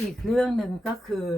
อีกเรื่องหนึ่งก็คือ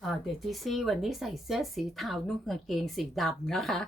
เอ่อเดี๋ยวจิซี่วันนี้ใส่เสื้อสีเทานุ่งกางเกงสีดำนะคะ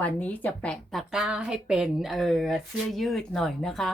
วันนี้จะแปะตะกร้าให้เป็นเออเสื้อยืดหน่อยนะคะ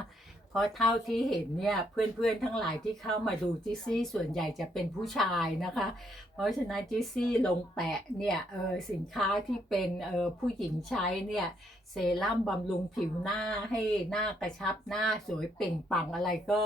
ราะเท่าที่เห็นเนี่ยเพื่อนๆทั้งหลายที่เข้ามาดูจิซี่ส่วนใหญ่จะเป็นผู้ชายนะคะ เพราะฉะนั้นจิซี่ลงแปะเนี่ยเออสินค้าที่เป็นเออผู้หญิงใช้เนี่ยเซรั่มบำรุงผิวหน้าให้หน้ากระชับหน้าสวยเปล่งปลั่งอะไรก็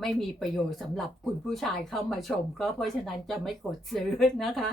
ไม่มีประโยชน์สำหรับคุณผู้ชายเข้ามาชม ก็เพราะฉะนั้นจะไม่กดซื้อนะคะ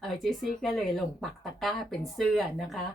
เออจิซี่ก็เลยลงปักตะกร้าเป็นเสื้อนะคะ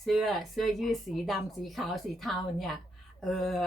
เสื้อเสื้อยืดสีดำสีขาวสีเทาเนี่ยเออ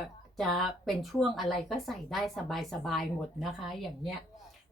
จะเป็นช่วงอะไรก็ใส่ได้สบายๆหมดนะคะ อย่างเนี้ย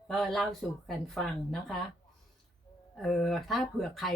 ก็เล่าสู่กันฟังนะคะเออถ้าเผื่อใคร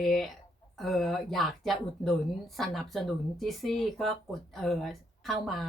เอออยากจะอุดหนุนสนับสนุนจิซี่ก็กดเออเข้ามา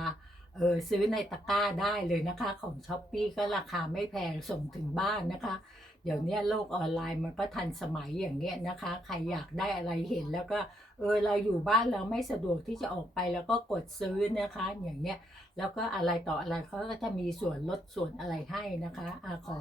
เออซื้อในตะกร้าได้เลยนะคะ ของช้อปปีก็ราคาไม่แพงส่งถึงบ้านนะคะ เดี๋ยวเนี้ยโลกออนไลน์มันก็ทันสมัยอย่างเงี้ยนะคะ ใครอยากได้อะไรเห็นแล้วก็เออเราอยู่บ้านเราไม่สะดวกที่จะออกไปแล้วก็กดซื้อนะคะ อย่างเงี้ยแล้วก็อะไรต่ออะไรเขาก็จะมีส่วนลดส่วนอะไรให้นะคะอะขอ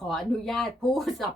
ขออนุญาตพูดสับ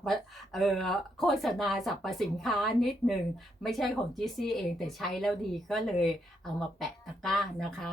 เอ่อโฆษณาสรรพสินค้านิดหนึ่งไม่ใช่ของจีซี่เองแต่ใช้แล้วดีก็เลยเอามาแปะตะกร้านะคะ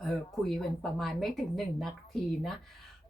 เออคุยเป็นประมาณไม่ถึงหนึ่งนาทีนะ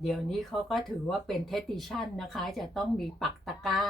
เดี๋ยวนี้เขาก็ถือว่าเป็นเทติชันนะคะ จะต้องมีปักตะกร้า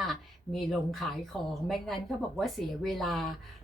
มีลงขายของ ไม่งั้นเขาบอกว่าเสียเวลา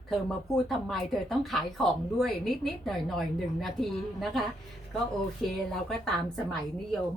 เธอมาพูดทำไม เธอต้องขายของด้วยนิดนิดๆหน่อยหนอยๆหนึ่งนาทีนะคะ ก็โอเคเราก็ตามสมัยนิยม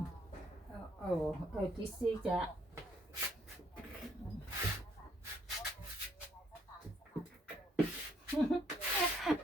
เออเออเออจิซี่จะ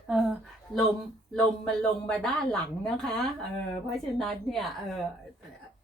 เออลมลมมันลงมาด้านหลังนะคะ เออเพราะฉะนั้นเนี่ย เออ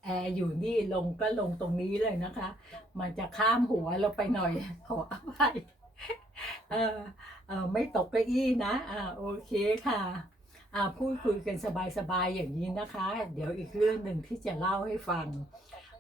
แอร์อยู่นี่ลงก็ลงตรงนี้เลยนะคะ มันจะข้ามหัวเราไปหน่อยขออภัยเออเออไม่ตกเก้าอี้นะอ่าโอเคค่ะอ่าพูดคุยกันสบายๆอย่างนี้นะคะ เดี๋ยวอีกเรื่องหนึ่งที่จะเล่าให้ฟัง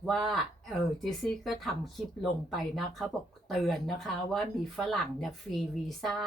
ว่าเออจิซี่ก็ทำคลิปลงไปนะเขาบอกเตือนนะคะว่ามีฝรั่งเนี่ยฟรีวีซ่า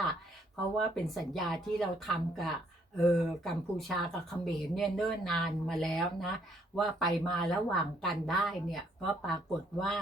เพราะว่าเป็นสัญญาที่เราทำกับ เออกัมพูชากับเขมรเนี่ยเนิ่นนานมาแล้วนะ ว่าไปมาระหว่างกันได้เนี่ยก็ปรากฏว่า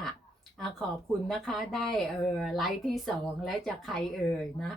อขอบคุณนะคะได้เออไลฟ์ที่สองและจะใครเอ่ยนะ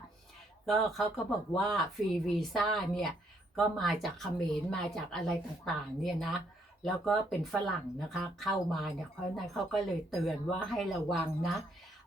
ก็เขาก็บอกว่าฟรีวีซ่าเนี่ยก็มาจากเขมรมาจากอะไรต่างๆเนี่ยนะ แล้วก็เป็นฝรั่งนะคะเข้ามาเนี่ยเพราะนั้นเขาก็เลยเตือนว่าให้ระวังนะ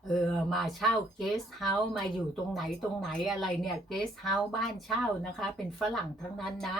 เออมาเช่าเกสเฮาส์มาอยู่ตรงไหนตรงไหนอะไรเนี่ยเกสเฮาส์บ้านเช่านะคะ เป็นฝรั่งทั้งนั้นนะ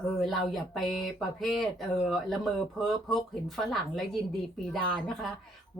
เออเราอย่าไปประเภทเออละเมอเพ้อพกเห็นฝรั่งและยินดีปีดานะคะ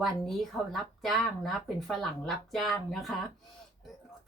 วันนี้เขารับจ้างนะ เป็นฝรั่งรับจ้างนะคะ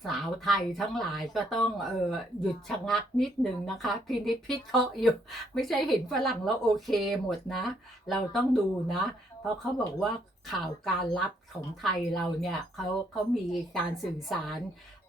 สาวไทยทั้งหลายก็ต้องเออหยุดชะงักนิดหนึ่งนะคะ พินิจพิเคราะห์อยู่ ไม่ใช่เห็นฝรั่งแล้วโอเคหมดนะ เราต้องดูนะ เพราะเขาบอกว่าข่าวการรับของไทยเราเนี่ยเขาเขามีการสื่อสาร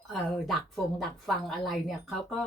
เออดักฟงดักฟังอะไรเนี่ยเขาก็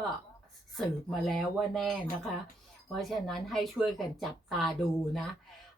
สืบมาแล้วว่าแน่นะคะ เพราะฉะนั้นให้ช่วยกันจับตาดูนะ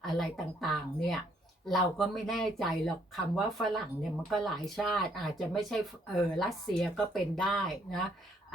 อะไรต่างๆเนี่ย เราก็ไม่แน่ใจหรอกคำว่าฝรั่งเนี่ยมันก็หลายชาติ อาจจะไม่ใช่เออรัสเซียก็เป็นได้นะ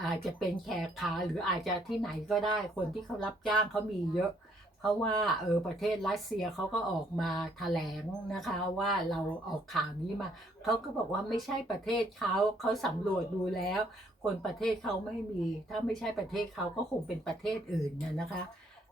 อาจจะเป็นแขกขาหรืออาจจะที่ไหนก็ได้คนที่เขารับจ้างเขามีเยอะ เพราะว่าเออประเทศรัสเซียเขาก็ออกมาแถลงนะคะว่าเราออกข่าวนี้มาเขาก็บอกว่าไม่ใช่ประเทศเขาเขาสำรวจดูแล้ว คนประเทศเขาไม่มี ถ้าไม่ใช่ประเทศเขาก็คงเป็นประเทศอื่นนะนะคะ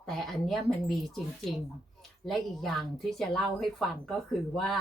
แต่อันเนี้ยมันมีจริง ๆ และอีกอย่างที่จะเล่าให้ฟังก็คือว่า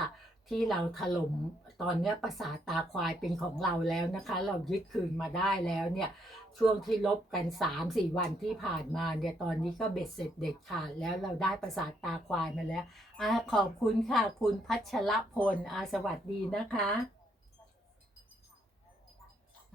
ที่เราถล่มตอนเนี้ยภาษาตาควายเป็นของเราแล้วนะคะ เรายึดคืนมาได้แล้วเนี่ยช่วงที่ลบกัน 3 4 วันที่ผ่านมาเนี่ยตอนนี้ก็เบ็ดเสร็จเด็ดขาดแล้วเราได้ประสาทตาควายมาแล้วอะขอบคุณค่ะ คุณพัชรพลอะสวัสดีนะคะ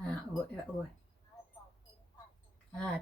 อ่าโอ้ยโอ้ยอ่า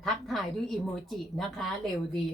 ทักทายด้วยอีโมจินะคะ เร็วดี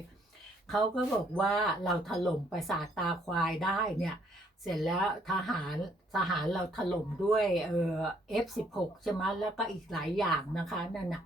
เขาก็บอกว่าเราถล่มประสาทตาควายได้เนี่ย เสร็จแล้วทหารทหารเราถล่มด้วยเอ่อ F16 ใช่ไหมแล้วก็อีกหลายอย่างนะคะนั่นน่ะ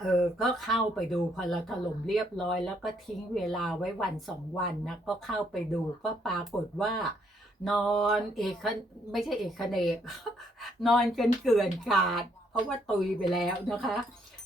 เออ ก็เข้าไปดูพอเราถล่มเรียบร้อย แล้วก็ทิ้งเวลาไว้วันสองวันนะ ก็เข้าไปดูก็ปรากฏว่า นอนเอกไม่ใช่เอกเนกนอนกันเกลื่อนกาด เพราะว่าตุยไปแล้วนะคะ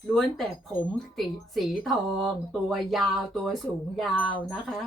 ล้วนแต่ผมสีสีทอง ตัวยาวตัวสูงยาวนะคะ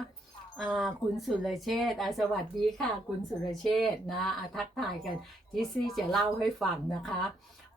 อ่าคุณสุรเชษอาสวัสดีค่ะ คุณสุรเชษนะอ่าทักทายกันจิซซี่จะเล่าให้ฟังนะคะ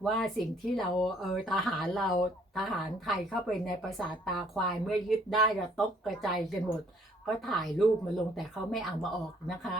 ว่าสิ่งที่เราเออทหารเราทหารไทยเข้าไปในปราสาทตาควายเมื่อยึดได้จะตกกระจายกันหมด ก็ถ่ายรูปมาลงแต่เขาไม่เอามาออกนะคะ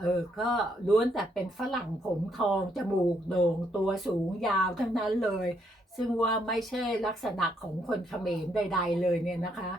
เออ ก็ล้วนแต่เป็นฝรั่งผมทอง จมูกโด่ง ตัวสูงยาวทั้งนั้นเลย ซึ่งว่าไม่ใช่ลักษณะของคนเขมรใด ๆ เลยเนี่ยนะคะ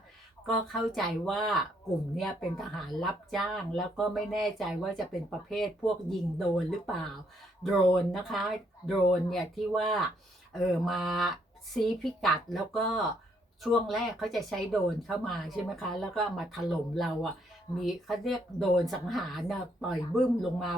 ก็เข้าใจว่ากลุ่มเนี่ยเป็นทหารรับจ้าง แล้วก็ไม่แน่ใจว่าจะเป็นประเภทพวกยิงโดรนหรือเปล่า โดรนนะคะโดรนเนี่ยที่ว่าเออมาซีพิกัดแล้วก็ช่วงแรกเขาจะใช้โดรนเข้ามาใช่ไหมคะ แล้วก็มาถล่มเราอะ่ะ มีเขาเรียกโดนสังหารนะปล่อยบึ้มลงมา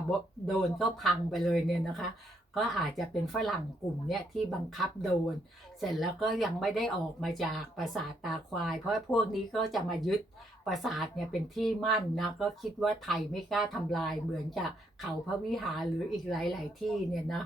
โดนก็พังไปเลยเนี่ยนะคะ ก็อาจจะเป็นฝรั่งกลุ่มเนี้ยที่บังคับโดน เสร็จแล้วก็ยังไม่ได้ออกมาจากปราสาทตาควาย เพราะพวกนี้ก็จะมายึดปราสาทเนี่ยเป็นที่มั่นนะก็คิดว่าไทยไม่กล้าทำลายเหมือนกับเขาพระวิหารหรืออีกหลาย ๆ ที่เนี่ยนะ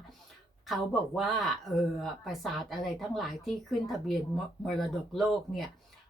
เขาบอกว่าเออปราสาทอะไรทั้งหลายที่ขึ้นทะเบียนมมรดกโลกเนี่ย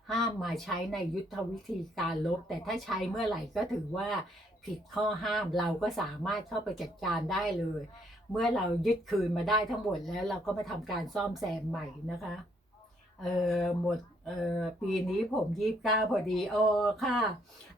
ห้ามมาใช้ในยุทธวิธีการลบ แต่ถ้าใช้เมื่อไหร่ก็ถือว่าผิดข้อห้ามเราก็สามารถเข้าไปจัดการได้เลย เมื่อเรายึดคืนมาได้ทั้งหมดแล้วเราก็มาทำการซ่อมแซมใหม่นะคะเออหมดเออปีนี้ผมยี่สิบเก้าพอดีอ๋อค่ะ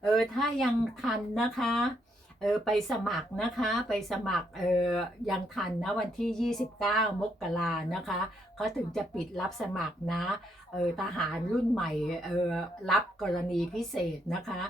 เออถ้ายังทันนะคะเออไปสมัครนะคะไปสมัครเออยังทันนะวันที่ 29 มกรานะคะเขาถึงจะปิดรับสมัครนะเออทหารรุ่นใหม่เออรับกรณีพิเศษนะคะ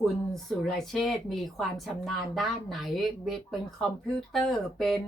คุณสุรเชษมีความชำนาญด้านไหน เป็นคอมพิวเตอร์เป็น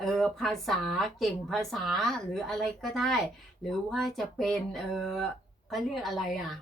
เออภาษาเก่งภาษาหรืออะไรก็ได้ หรือว่าจะเป็นเออเขาเรียกอะไรอะ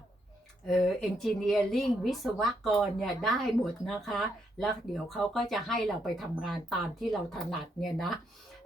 เออเอนจิเนียริงวิศวกรเนี่ยได้หมดนะคะ แล้วเดี๋ยวเขาก็จะให้เราไปทำงานตามที่เราถนัดเนี่ยนะ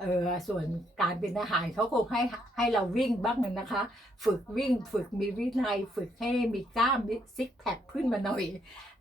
เออส่วนการเป็นทหารเขาคงให้ให้เราวิ่งบ้างนะคะ ฝึกวิ่งฝึกมีวินัยฝึกให้มีกล้ามซิกแพคขึ้นมาหน่อย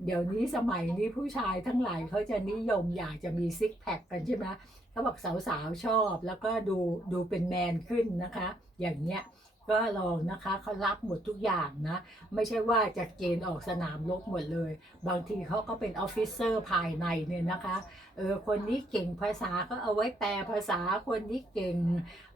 เดี๋ยวนี้สมัยนี้ผู้ชายทั้งหลายเขาจะนิยมอยากจะมีซิกแพคกันใช่ไหมเขาบอกสาวๆชอบแล้วก็ดูดูเป็นแมนขึ้นนะคะ อย่างเนี้ย ก็ลองนะคะเขารับหมดทุกอย่างนะ ไม่ใช่ว่าจะเกณฑ์ออกสนามรบหมดเลย บางทีเขาก็เป็นออฟฟิเซอร์ภายในเนี่ยนะคะเออคนนี้เก่งภาษาก็เอาไว้แปลภาษาคนนี้เก่ง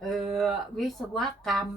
เออวิศวกรรม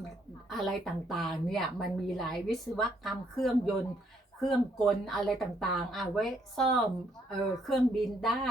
อะไรต่างๆเนี่ยมันมีหลายวิศวกรรมเครื่องยนต์เครื่องกลอะไรต่างๆเอาไว้ซ่อมเออเครื่องบินได้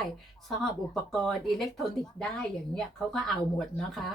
ซ่อมอุปกรณ์อิเล็กทรอนิกส์ได้อย่างเงี้ยเขาก็เอาหมดนะคะ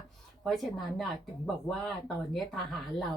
ราะฉะนั้นน่ะถึงบอกว่าตอนนี้ทหารเรา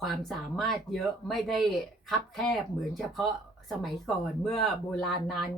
ความสามารถเยอะไม่ได้คับแคบเหมือนเฉพาะสมัยก่อนเมื่อโบราณนาน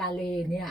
กาเลเนี่ย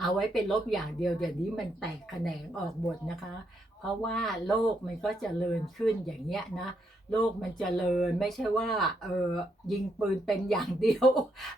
เอาไว้เป็นลบอย่างเดียวเดี๋ยวนี้มันแตกแขนงออกหมดนะคะ เพราะว่าโลกมันก็จเจริญขึ้นอย่างเงี้ยนะ โลกมันจเจริญไม่ใช่ว่าเออยิงปืนเป็นอย่างเดียว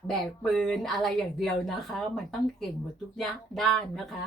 แบกปืนอะไรอย่างเดียวนะคะ มันต้องเก่งหมดทุกอย่างด้านนะคะ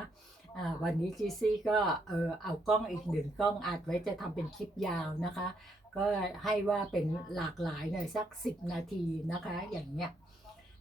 วันนี้จีซี่ก็เออเอากล้องอีกหนึ่งกล้องอัดไว้จะทำเป็นคลิปยาวนะคะ ก็ให้ว่าเป็นหลากหลายหน่อยสัก 10 นาทีนะคะ อย่างเงี้ย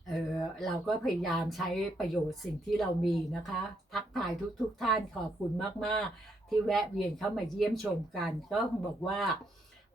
เออเราก็พยายามใช้ประโยชน์สิ่งที่เรามีนะคะ ทักทายทุกๆทท่านขอบคุณมากๆ ที่แวะเวียนเข้ามาเยี่ยมชมกัน ก็บอกว่า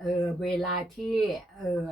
เออเวลาที่เออ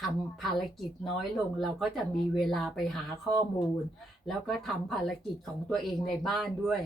ทำภารกิจน้อยลง เราก็จะมีเวลาไปหาข้อมูล แล้วก็ทำภารกิจของตัวเองในบ้านด้วย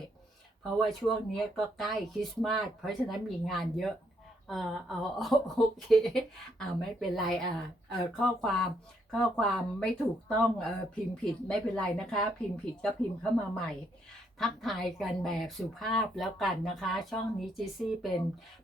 เพราะว่าช่วงนี้ก็ใกล้คริสต์มาสเพราะฉะนั้นมีงานเยอะเออเอาเอาโอเคอ่าไม่เป็นไรอ่าเออข้อความข้อความไม่ถูกต้องเออพิมพ์ผิดไม่เป็นไรนะคะ พิมพ์ผิดก็พิมพ์เข้ามาใหม่ ทักทายกันแบบสุภาพแล้วกันนะคะ ช่องนี้จิซี่เป็น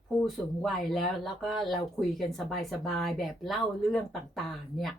ผู้สูงวัยแล้ว แล้วก็เราคุยกันสบายๆแบบเล่าเรื่องต่างๆเนี่ย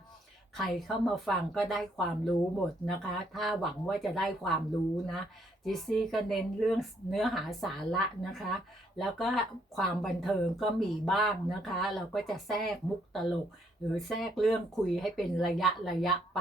ใครเข้ามาฟังก็ได้ความรู้หมดนะคะ ถ้าหวังว่าจะได้ความรู้นะจิซี่ก็เน้นเรื่องเนื้อหาสาระนะคะ แล้วก็ความบันเทิงก็มีบ้างนะคะ เราก็จะแทรกมุกตลก หรือแทรกเรื่องคุยให้เป็นระยะระยะไป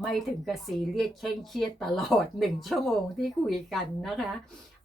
ไม่ถึงกับซีเรียสเคร่งเครียดตลอดหนึ่งชั่วโมงที่คุยกันนะคะ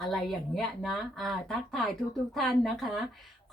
อะไรอย่างเงี้ยนะอ่าทักทายทุกๆท่านนะคะ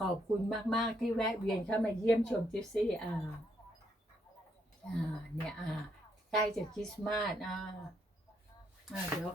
ขอบคุณมาก ๆ ที่แวะเวียนเข้ามาเยี่ยมชมจิซี่อ่า อ่าเนี่ยอ่าใกล้จะคริสต์มาสอ่าอ่าเดี๋ยว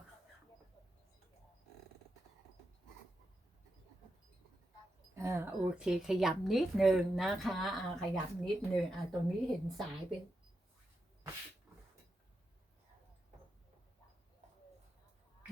อ่าโอเคขยับนิดหนึ่งนะคะอ่าขยับนิดหนึ่งอ่าตรงนี้เห็นสายเป็น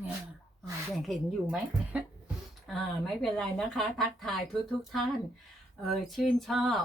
เนี่ยอ่ายังเห็นอยู่ไหมอ่าไม่เป็นไรนะคะ ทักทายทุกทุกท่านเออชื่นชอบ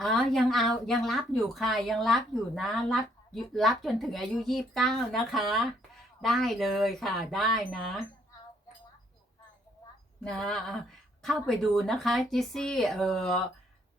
อ๋อยังเอายังรับอยู่ค่ะ ยังรับอยู่นะ รับรับจนถึงอายุยี่สิบเก้านะคะ ได้เลยค่ะได้นะนะเข้าไปดูนะคะจิซี่เออ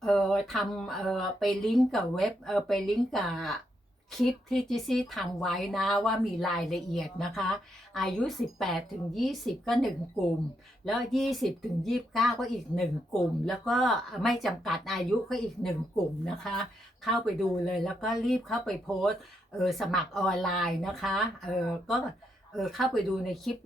เออทำเออไปลิงก์กับเว็บเออไปลิงก์กับ คลิปที่จิซี่ทำไว้นะว่ามีรายละเอียดนะคะ อายุ 18 ถึง 20 ก็ 1 กลุ่ม แล้ว 20 ถึง 29 ก็อีก 1 กลุ่ม แล้วก็ไม่จำกัดอายุก็อีก 1 กลุ่มนะคะ เข้าไปดูเลยแล้วก็รีบเข้าไปโพสเออสมัครออนไลน์นะคะเออก็เออเข้าไปดูในคลิป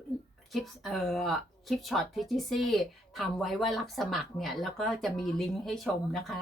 คลิปเออคลิปช็อตที่จิซี่ทำไว้ว่ารับสมัครเนี่ย แล้วก็จะมีลิงก์ให้ชมนะคะ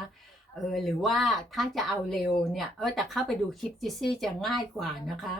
เออหรือว่าถ้าจะเอาเร็วเนี่ยเออแต่เข้าไปดูคลิปจิซี่จะง่ายกว่านะคะ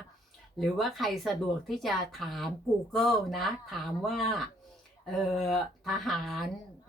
หรือว่าใครสะดวกที่จะถาม Google นะ ถามว่าเออทหาร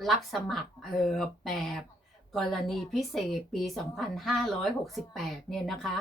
รับสมัครเออแบบกรณีพิเศษปี 2568 เนี่ยนะคะ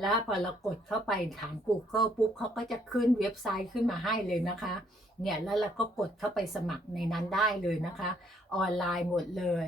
แล้วพอเรากดเข้าไปถาม Google ปุ๊บเขาก็จะขึ้นเว็บไซต์ขึ้นมาให้เลยนะคะ เนี่ยแล้วเราก็กดเข้าไปสมัครในนั้นได้เลยนะคะ ออนไลน์หมดเลย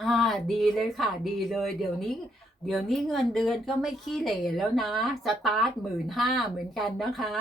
อ่า ดีเลยค่ะ ดีเลยเดี๋ยวนี้ เดี๋ยวนี้เงินเดือนก็ไม่ขี้เหร่แล้วนะ สตาร์ทหมื่นห้าเหมือนกันนะคะ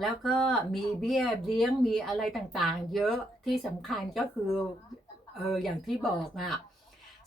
แล้วก็มีเบี้ยเลี้ยงมีอะไรต่างๆ เยอะที่สำคัญก็คือเอออย่างที่บอกอะ่ะ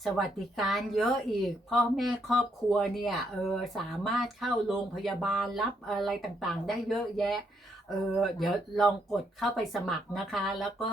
สวัสดิการเยอะอีก พ่อแม่ครอบครัวเนี่ยเออสามารถเข้าโรงพยาบาลรับอะไรต่างๆ ได้เยอะแยะเออเดี๋ยวลองกดเข้าไปสมัครนะคะ แล้วก็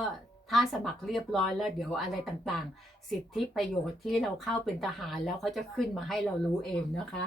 ถ้าสมัครเรียบร้อยแล้วเดี๋ยวอะไรต่างๆ สิทธิประโยชน์ที่เราเข้าเป็นทหารแล้วเขาจะขึ้นมาให้เรารู้เองนะคะ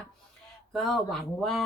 ก็หวังว่า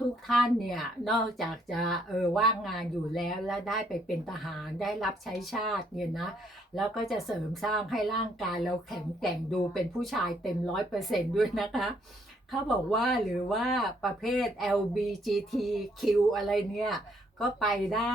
ทุกๆทท่านเนี่ย นอกจากจะเออว่างงานอยู่แล้วและได้ไปเป็นทหารได้รับใช้ชาติเนี่ยนะ แล้วก็จะเสริมสร้างให้ร่างกายเราแข็งแกร่งดูเป็นผู้ชายเต็มร้อยเปอร์เซนต์ด้วยนะคะเขาบอกว่าหรือว่าประเภท LBGTQ อะไรเนี่ย ก็ไปได้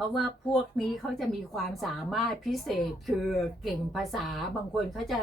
ราะว่าพวกนี้เขาจะมีความสามารถพิเศษคือเก่งภาษาบางคนเขาจะ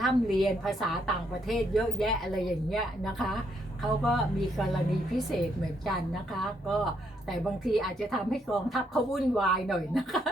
ร่ำเรียนภาษาต่างประเทศเยอะแยะอะไรอย่างเงี้ยนะคะเขาก็มีกรณีพิเศษเหมือนกันนะคะ ก็แต่บางทีอาจจะทำให้กองทัพเขาวุ่นวายหน่อยนะคะ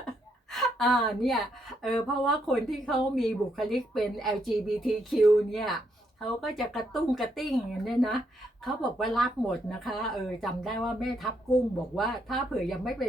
อ่าเนี่ยเออเพราะว่าคนที่เขามีบุคลิกเป็น LGBTQ เนี่ย เขาก็จะกระตุ้งกระติ้งอย่างนี้นะเขาบอกว่ารับหมดนะคะ เออจำได้ว่าแม่ทับกุ้งบอกว่า ถ้าเผื่อยังไม่ไป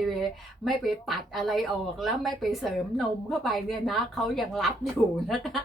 ไม่ไปตัดอะไรออกแล้วไม่ไปเสริมนมเข้าไปเนี่ยนะเขายังรับอยู่นะคะ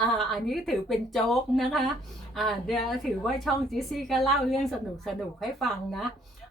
อ่าอันนี้ถือเป็นโจ๊กนะคะอ่าเดี๋ยวถือว่าช่องจิซี่ก็เล่าเรื่องสนุกสนุกให้ฟังนะ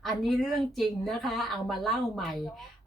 อันนี้เรื่องจริงนะคะ เอามาเล่าใหม่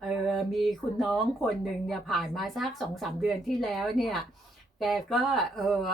เออมีคุณน้องคนหนึ่งเนี่ยผ่านมาสักสองสามเดือนที่แล้วเนี่ยแกก็เออ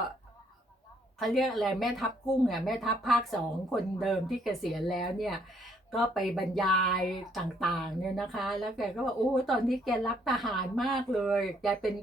เขาเรียกอะไรแม่ทัพกุ้งอะแม่ทัพภาคสองคนเดิมที่เกษียณแล้วเนี่ยก็ไปบรรยายต่างๆเนี่ยนะคะ แล้วแกก็บอกโอ้ตอนนี้แกรักทหารมากเลยแกเป็น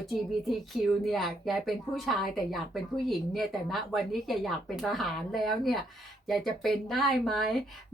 LGBTQ เนี่ยแกเป็นผู้ชายแต่อยากเป็นผู้หญิงเนี่ยแต่ณวันนี้แกอยากเป็นทหารแล้วเนี่ยแกจะเป็นได้ไหม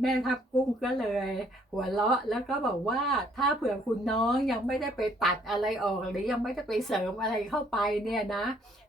แม่ทัพกุ้งก็เลย หัวเราะแล้วก็บอกว่าถ้าเผื่อคุณน้องยังไม่ได้ไปตัดอะไรออกหรือยังไม่ได้ไปเสริมอะไรเข้าไปเนี่ยนะ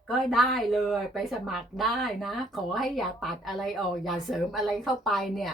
ก็ได้เลยไปสมัครได้นะ ขอให้อย่าตัดอะไรออกอย่าเสริมอะไรเข้าไปเนี่ย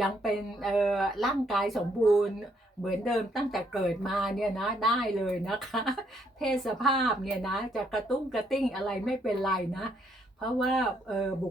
ยังเป็นเอ่อร่างกายสมบูรณ์เหมือนเดิมตั้งแต่เกิดมาเนี่ยนะได้เลยนะคะ เพศสภาพเนี่ยนะจะกระตุ้งกระติ้งอะไรไม่เป็นไรนะ เพราะว่าเออบุ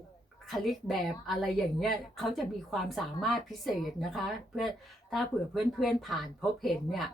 คลิกแบบอะไรอย่างเงี้ยเขาจะมีความสามารถพิเศษนะคะ เพื่อถ้าเผื่อเพื่อนๆผ่านพบเห็นเนี่ย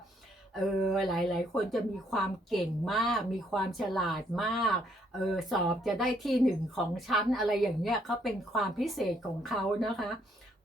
เออหลาย ๆ คนจะมีความเก่งมาก มีความฉลาดมากเออสอบจะได้ที่หนึ่งของชั้นอะไรอย่างเงี้ยเขาเป็นความพิเศษของเขานะคะ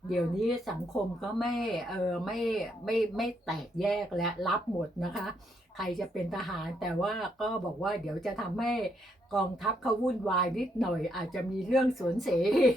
เดี๋ยวนี้สังคมก็ไม่เออไม่ไม่ไม่แตกแยกและรับหมดนะคะ ใครจะเป็นทหารแต่ว่าก็บอกว่าเดี๋ยวจะทำให้กองทัพเขาวุ่นวายนิดหน่อย อาจจะมีเรื่องสวนเส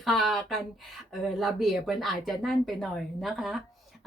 ฮากันเออระเบียบมันอาจจะนั่นไปหน่อยนะคะ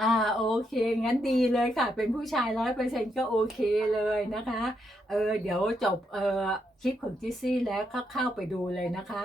อ่าโอเค งั้นดีเลยค่ะ เป็นผู้ชายร้อยเปอร์เซ็นก็โอเคเลยนะคะ เออเดี๋ยวจบเออคลิปของจิซซี่แล้วก็เข้าไปดูเลยนะคะ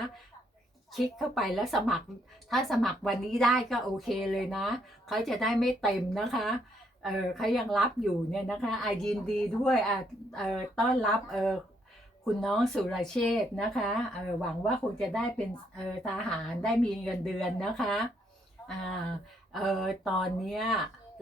คลิกเข้าไปแล้วสมัคร ถ้าสมัครวันนี้ได้ก็โอเคเลยนะ เขาจะได้ไม่เต็มนะคะเออเขายังรับอยู่เนี่ยนะคะอายินดีด้วยอะเออต้อนรับเออคุณน้องสุรเชษนะคะเออหวังว่าคงจะได้เป็นเออทหารได้มีเงินเดือนนะคะอ่า เออตอนเนี้ย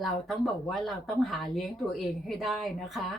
เราต้องบอกว่าเราต้องหาเลี้ยงตัวเองให้ได้นะคะ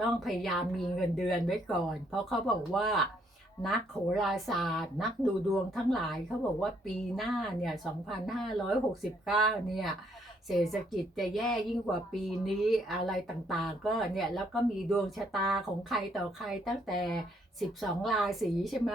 ต้องพยายามมีเงินเดือนไว้ก่อน เพราะเขาบอกว่า นักโหราศาสตร์ นักดูดวงทั้งหลายเขาบอกว่าปีหน้าเนี่ย 2569 เนี่ย เศรษฐกิจจะแย่ยิ่งกว่าปีนี้อะไรต่างๆ ก็เนี่ย แล้วก็มีดวงชะตาของใครต่อใครตั้งแต่ 12 ราศีใช่ไหม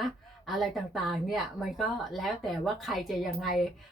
อะไรต่างๆเนี่ยมันก็แล้วแต่ว่าใครจะยังไง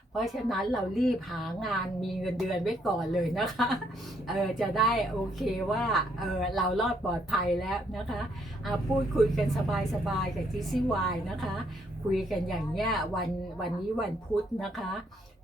เพราะฉะนั้นเรารีบหางานมีเงินเดือนไว้ก่อนเลยนะคะเออจะได้โอเคว่าเออเรารอดปลอดภัยแล้วนะคะอะพูดคุยกันสบายๆกับจิซี่วายนะคะ คุยกันอย่างเนี้ยวันวันนี้วันพุธนะคะ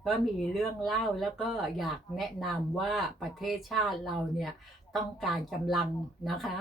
ก็มีเรื่องเล่าแล้วก็อยากแนะนำว่าประเทศชาติเราเนี่ยต้องการกำลังนะคะ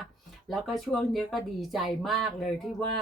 แล้วก็ช่วงนี้ก็ดีใจมากเลยที่ว่า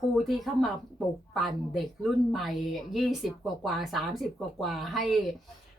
ผู้ที่เข้ามาปลุกปั่นเด็กรุ่นใหม่20กว่ากว่า30กว่ากว่าให้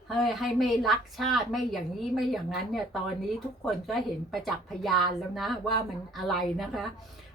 ให้ให้ไม่รักชาติไม่อย่างนี้ไม่อย่างนั้นเนี่ยตอนนี้ทุกคนก็เห็นประจักษ์พยานแล้วนะว่ามันอะไรนะคะ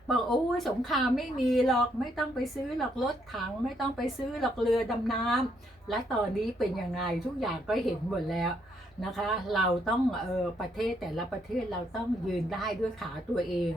บอกโอ้ยสงครามไม่มีหรอกไม่ต้องไปซื้อหรอกรถถัง ไม่ต้องไปซื้อหรอกเรือดำน้ำและตอนนี้เป็นยังไงทุกอย่างก็เห็นหมดแล้วนะคะ เราต้องเออประเทศแต่ละประเทศเราต้องยืนได้ด้วยขาตัวเอง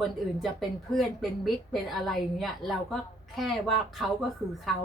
คนอื่นจะเป็นเพื่อนเป็นมิตรเป็นอะไรเงี้ยเราก็แค่ว่าเขาก็คือเขา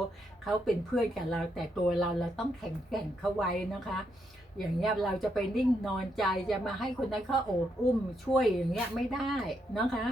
เขาเป็นเพื่อนกับเรา แต่ตัวเราเราต้องแข็งแกร่งเขาไว้นะคะ อย่างเงี้ยเราจะไปนิ่งนอนใจจะมาให้คนนั้นเขาโอบอุ้มช่วยอย่างเงี้ยไม่ได้นะคะ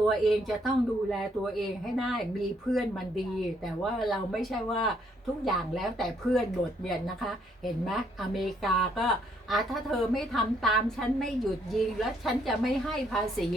ตัวเองจะต้องดูแลตัวเองให้ได้ มีเพื่อนมันดี แต่ว่าเราไม่ใช่ว่าทุกอย่างแล้วแต่เพื่อนบทเรียนนะคะ เห็นไหมอเมริกาก็อะถ้าเธอไม่ทำตามฉันไม่หยุดยิง แล้วฉันจะไม่ให้ภาษี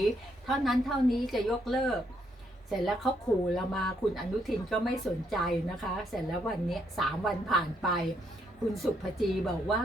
เท่านั้นเท่านี้จะยกเลิก เสร็จแล้วเขาขู่เรามาคุณอนุทินก็ไม่สนใจนะคะ เสร็จแล้ววันนี้สามวันผ่านไป คุณสุภจีบอกว่า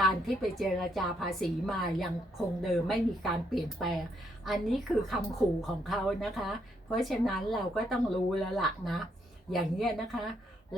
การที่ไปเจรจาภาษีมายังคงเดิมไม่มีการเปลี่ยนแปลง อันนี้คือคำขู่ของเขานะคะ เพราะฉะนั้นเราก็ต้องรู้แล้วล่ะนะ อย่างเนี้ยนะคะ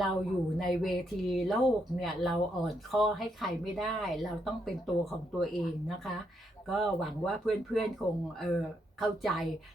เราอยู่ในเวทีโลกเนี่ยเราอ่อนข้อให้ใครไม่ได้ เราต้องเป็นตัวของตัวเองนะคะ ก็หวังว่าเพื่อนๆคงเออเข้าใจ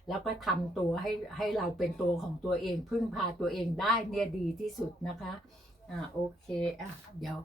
แล้วก็ทำตัวให้ให้เราเป็นตัวของตัวเองพึ่งพาตัวเองได้เนี่ยดีที่สุดนะคะอ่าโอเคอะเดี๋ยว